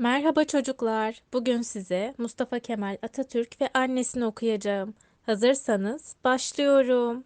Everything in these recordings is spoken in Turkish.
Merhaba çocuklar. Bugün size Mustafa Kemal Atatürk ve annesini okuyacağım. Hazırsanız başlıyorum.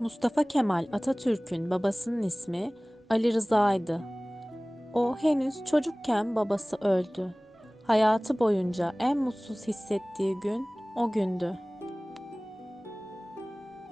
Mustafa Kemal Atatürk'ün babasının ismi Ali Rıza'ydı. O henüz çocukken babası öldü. Hayatı boyunca en mutsuz hissettiği gün o gündü.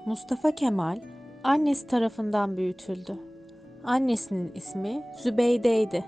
Mustafa Kemal annesi tarafından büyütüldü. Annesinin ismi Zübeyde'ydi.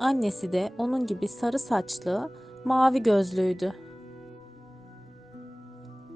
Annesi de onun gibi sarı saçlı, mavi gözlüydü.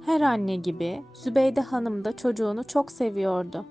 Her anne gibi Zübeyde Hanım da çocuğunu çok seviyordu.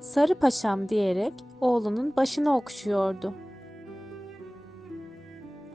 Sarı paşam diyerek oğlunun başını okşuyordu.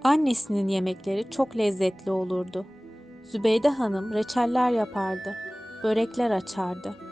Annesinin yemekleri çok lezzetli olurdu. Zübeyde Hanım reçeller yapardı, börekler açardı.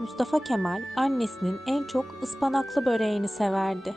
Mustafa Kemal annesinin en çok ıspanaklı böreğini severdi.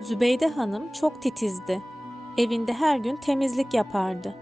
Zübeyde Hanım çok titizdi. Evinde her gün temizlik yapardı.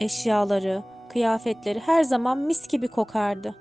Eşyaları, kıyafetleri her zaman mis gibi kokardı.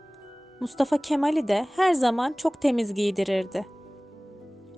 Mustafa Kemal'i de her zaman çok temiz giydirirdi.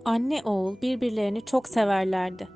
Anne oğul birbirlerini çok severlerdi.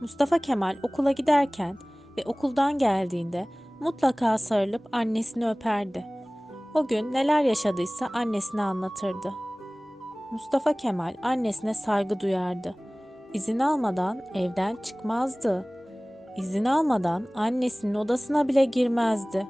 Mustafa Kemal okula giderken ve okuldan geldiğinde mutlaka sarılıp annesini öperdi. O gün neler yaşadıysa annesine anlatırdı. Mustafa Kemal annesine saygı duyardı. İzin almadan evden çıkmazdı. İzin almadan annesinin odasına bile girmezdi.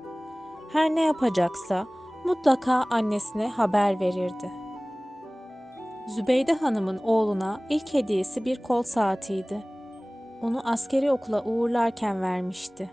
Her ne yapacaksa mutlaka annesine haber verirdi. Zübeyde Hanım'ın oğluna ilk hediyesi bir kol saatiydi. Onu askeri okula uğurlarken vermişti.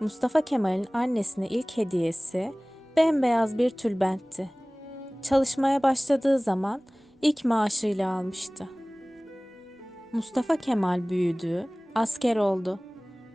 Mustafa Kemal'in annesine ilk hediyesi bembeyaz bir tülbentti. Çalışmaya başladığı zaman ilk maaşıyla almıştı. Mustafa Kemal büyüdü, asker oldu.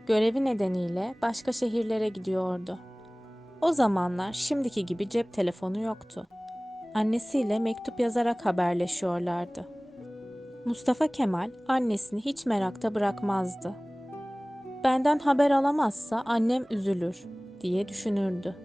Görevi nedeniyle başka şehirlere gidiyordu. O zamanlar şimdiki gibi cep telefonu yoktu. Annesiyle mektup yazarak haberleşiyorlardı. Mustafa Kemal annesini hiç merakta bırakmazdı. Benden haber alamazsa annem üzülür diye düşünürdü.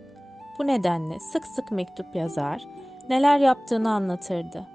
Bu nedenle sık sık mektup yazar, neler yaptığını anlatırdı.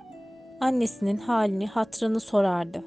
Annesinin halini, hatrını sorardı.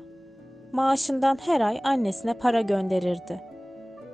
Maaşından her ay annesine para gönderirdi.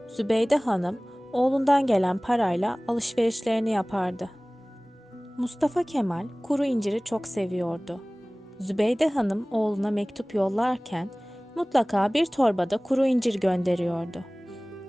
Zübeyde Hanım oğlundan gelen parayla alışverişlerini yapardı. Mustafa Kemal kuru inciri çok seviyordu. Zübeyde Hanım oğluna mektup yollarken mutlaka bir torbada kuru incir gönderiyordu.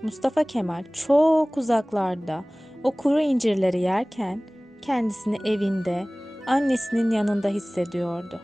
Mustafa Kemal çok uzaklarda o kuru incirleri yerken kendisini evinde, annesinin yanında hissediyordu.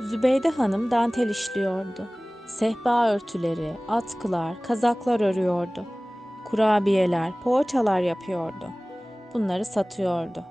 Zübeyde Hanım dantel işliyordu. Sehpa örtüleri, atkılar, kazaklar örüyordu. Kurabiyeler, poğaçalar yapıyordu. Bunları satıyordu.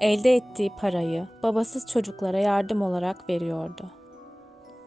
Elde ettiği parayı babasız çocuklara yardım olarak veriyordu.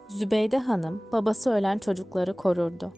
Zübeyde Hanım babası ölen çocukları korurdu.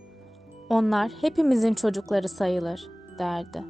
Onlar hepimizin çocukları sayılır derdi.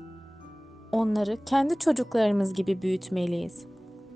Onları kendi çocuklarımız gibi büyütmeliyiz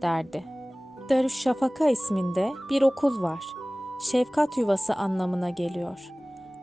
derdi. Darüşşafaka isminde bir okul var. Şefkat yuvası anlamına geliyor.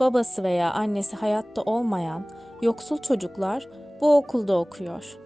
Babası veya annesi hayatta olmayan yoksul çocuklar bu okulda okuyor.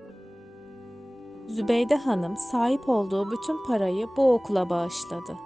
Zübeyde Hanım sahip olduğu bütün parayı bu okula bağışladı.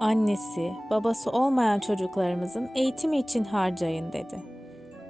Annesi, babası olmayan çocuklarımızın eğitimi için harcayın dedi.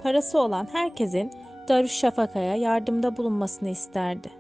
Parası olan herkesin Darüşşafaka'ya yardımda bulunmasını isterdi.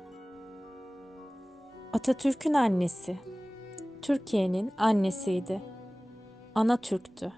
Atatürk'ün annesi, Türkiye'nin annesiydi. Ana Türk'tü.